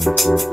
Cool.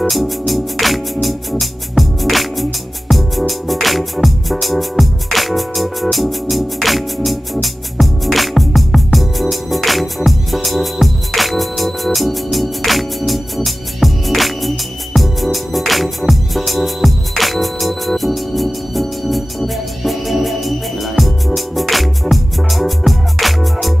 So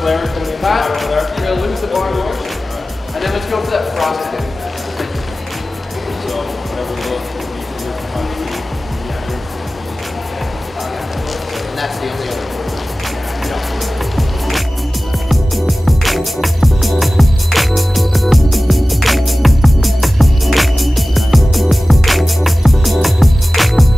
flare coming in Pat, over there. you're gonna lose the bar doors. And then let's go for that frosted. So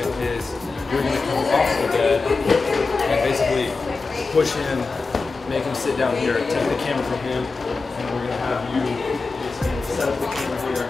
happen is you're going to come off the bed and basically push him, make him sit down here, take the camera from him, and we're going to have you set up the camera here,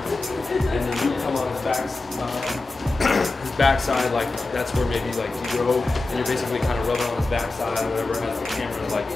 and then you come on his back, um, his backside, like that's where maybe like you go, and you're basically kind of rubbing on his backside or whatever, as the camera like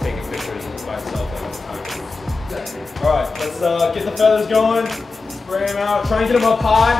taking pictures by itself at the time. All right, let's uh, get the feathers going. Spray them out. Try and get them up high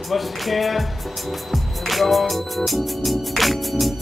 as much as you can. Go.